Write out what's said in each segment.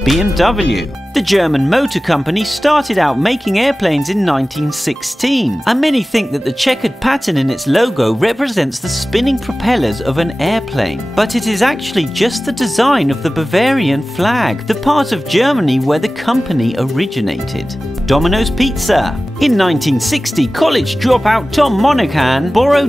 BMW. The German motor company started out making airplanes in 1916, and many think that the checkered pattern in its logo represents the spinning propellers of an airplane. But it is actually just the design of the Bavarian flag, the part of Germany where the company originated. Domino's Pizza. In 1960, college dropout Tom Monaghan borrowed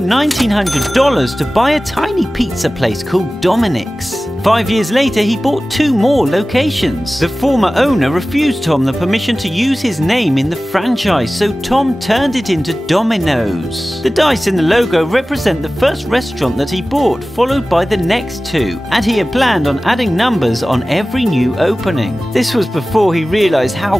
$1,900 to buy a tiny pizza place called Dominic's. Five years later, he bought two more locations. The former owner refused Tom the permission to use his name in the franchise, so Tom turned it into Domino's. The dice in the logo represent the first restaurant that he bought, followed by the next two, and he had planned on adding numbers on every new opening. This was before he realized how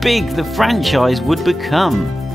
big the franchise would become.